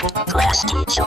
Class teacher.